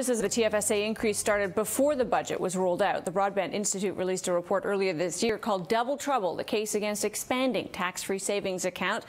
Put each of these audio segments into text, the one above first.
Says the TFSA increase started before the budget was rolled out. The Broadbent Institute released a report earlier this year called Double Trouble, the case against expanding tax-free savings account.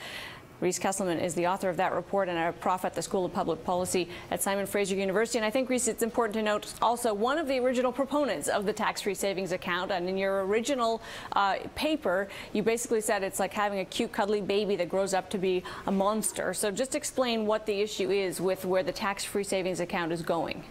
Rhys Kesselman is the author of that report and a prof at the School of Public Policy at Simon Fraser University. And I think, Rhys, it's important to note also one of the original proponents of the tax-free savings account. And in your original uh, paper, you basically said it's like having a cute, cuddly baby that grows up to be a monster. So just explain what the issue is with where the tax-free savings account is going.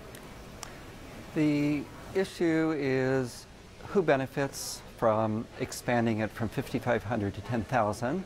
The issue is who benefits from expanding it from 5,500 to 10,000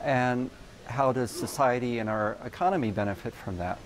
and how does society and our economy benefit from that?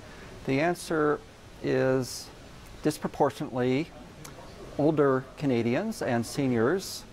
The answer is disproportionately older Canadians and seniors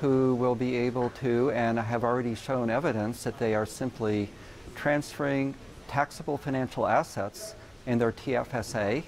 who will be able to and I have already shown evidence that they are simply transferring taxable financial assets in their TFSA.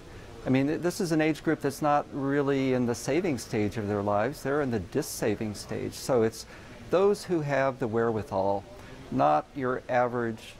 I mean, this is an age group that's not really in the saving stage of their lives, they're in the dis-saving stage. So it's those who have the wherewithal not your average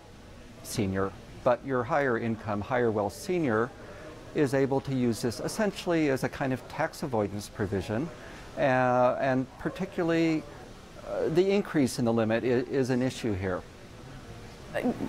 senior, but your higher income, higher wealth senior is able to use this essentially as a kind of tax avoidance provision. Uh, and particularly, uh, the increase in the limit is, is an issue here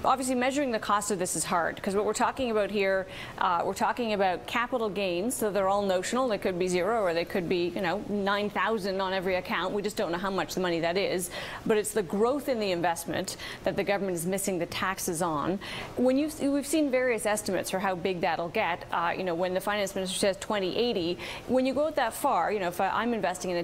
obviously measuring the cost of this is hard because what we're talking about here, uh, we're talking about capital gains, so they're all notional. They could be zero or they could be, you know, 9,000 on every account. We just don't know how much the money that is. But it's the growth in the investment that the government is missing the taxes on. When you we've seen various estimates for how big that'll get. Uh, you know, when the finance minister says 2080, when you go that far, you know, if I'm investing in a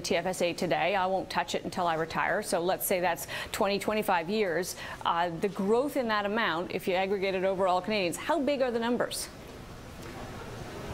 TFSA today, I won't touch it until I retire. So let's say that's 20, 25 years. Uh, the growth in that amount, if you aggregate it over all Canadians, how big are the numbers?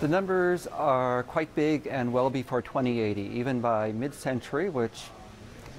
The numbers are quite big and well before 2080, even by mid-century, which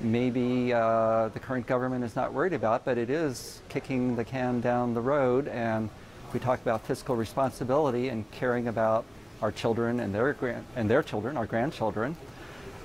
maybe uh, the current government is not worried about, but it is kicking the can down the road. And we talk about fiscal responsibility and caring about our children and their, grand and their children, our grandchildren.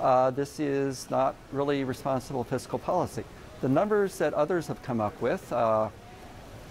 Uh, this is not really responsible fiscal policy. The numbers that others have come up with, uh,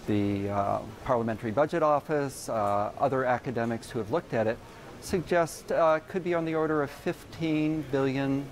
the uh, Parliamentary Budget Office, uh, other academics who have looked at it, suggest uh, could be on the order of $15 billion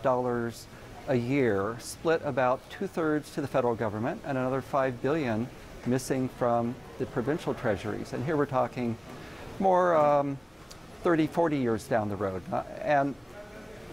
a year, split about two-thirds to the federal government and another 5 billion missing from the provincial treasuries. And here we're talking more um, 30, 40 years down the road. Uh, and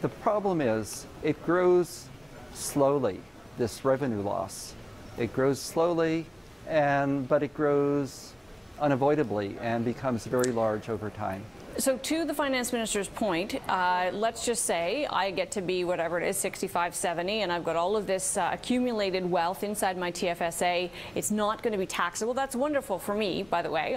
the problem is it grows slowly, this revenue loss. It grows slowly and, but it grows unavoidably and becomes very large over time. So to the finance minister's point, uh, let's just say I get to be whatever it is, 65, 70, and I've got all of this uh, accumulated wealth inside my TFSA. It's not going to be taxable. That's wonderful for me, by the way.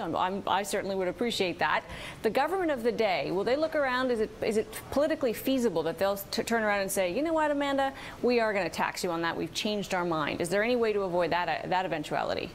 I'm, I'm, i certainly would appreciate that. The government of the day, will they look around? Is it, is it politically feasible that they'll turn around and say, you know what, Amanda, we are going to tax you on that. We've changed our mind. Is there any way to avoid that, uh, that eventuality?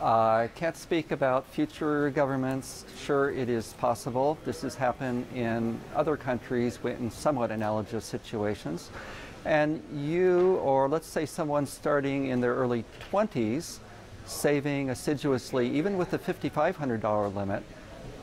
I can't speak about future governments. Sure, it is possible. This has happened in other countries in somewhat analogous situations. And you, or let's say someone starting in their early 20s, saving assiduously, even with the $5,500 limit,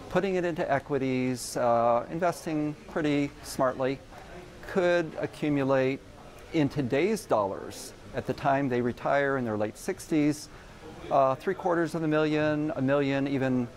putting it into equities, uh, investing pretty smartly, could accumulate in today's dollars at the time they retire in their late 60s uh, three quarters of a million, a million, even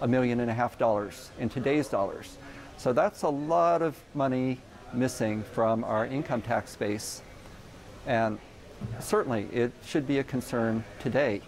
a million and a half dollars in today's dollars. So that's a lot of money missing from our income tax base. And certainly it should be a concern today.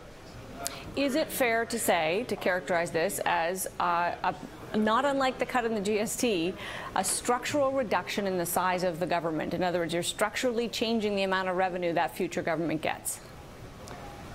Is it fair to say, to characterize this as uh, a, not unlike the cut in the GST, a structural reduction in the size of the government? In other words, you're structurally changing the amount of revenue that future government gets.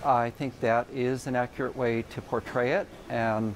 I think that is an accurate way to portray it. And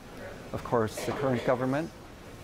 of course, the current government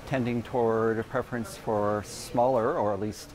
tending toward a preference for smaller or at least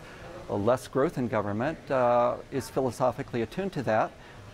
less growth in government uh, is philosophically attuned to that.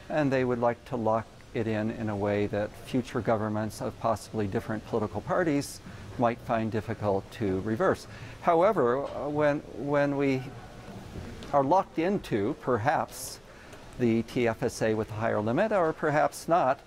And they would like to lock it in in a way that future governments of possibly different political parties might find difficult to reverse. However, when, when we are locked into perhaps the TFSA with a higher limit or perhaps not.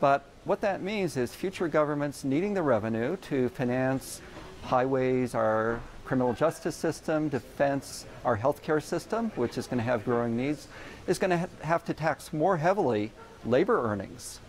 But what that means is future governments needing the revenue to finance highways, our criminal justice system, defense, our healthcare system, which is going to have growing needs, is going to ha- have to tax more heavily labor earnings,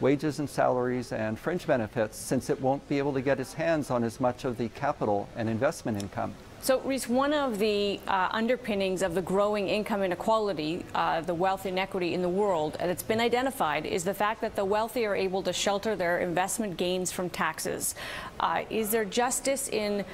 wages and salaries and fringe benefits, since it won't be able to get its hands on as much of the capital and investment income. So, Rhys, one of the uh, underpinnings of the growing income inequality, uh, the wealth inequity in the world that's been identified, is the fact that the wealthy are able to shelter their investment gains from taxes. Uh, is there justice in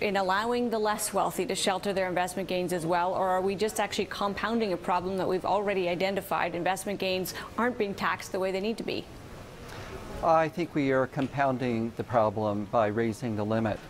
in allowing the less wealthy to shelter their investment gains as well, or are we just actually compounding a problem that we've already identified? Investment gains aren't being taxed the way they need to be. I think we are compounding the problem by raising the limit.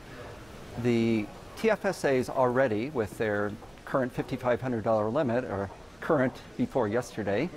The TFSAs already, with their current $5,500 limit, or current before yesterday,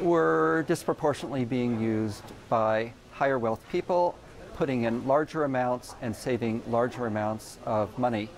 were disproportionately being used by higher wealth people, putting in larger amounts and saving larger amounts of money.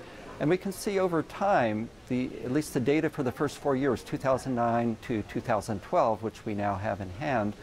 And we can see over time, the, at least the data for the first four years, 2009 to 2012, which we now have in hand,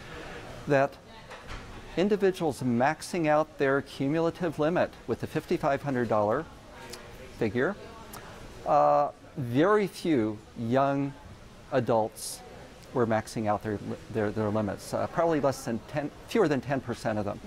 that individuals maxing out their cumulative limit with the $5,500 figure, uh, very few young adults were maxing out their, their, their limits, uh, probably less than 10, fewer than 10% of them.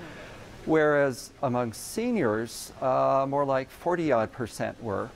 Whereas among seniors, uh, more like 40 odd percent were.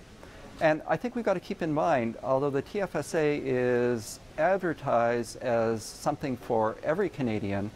And I think we've got to keep in mind, although the TFSA is advertised as something for every Canadian,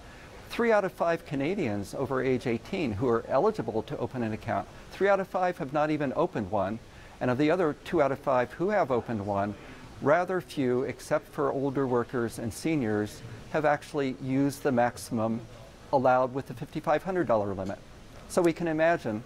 three out of five Canadians over age 18 who are eligible to open an account, three out of five have not even opened one. And of the other two out of five who have opened one, rather few, except for older workers and seniors, have actually used the maximum allowed with the $5,500 limit. So we can imagine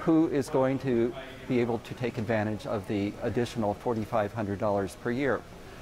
who is going to be able to take advantage of the additional $4,500 per year.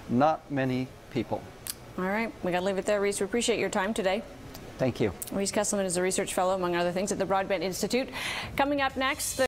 Not many people. All right, we got to leave it there, Rhys. We appreciate your time today. Thank you. Rhys Kesselman is a research fellow, among other things, at the Broadbent Institute. Coming up next, the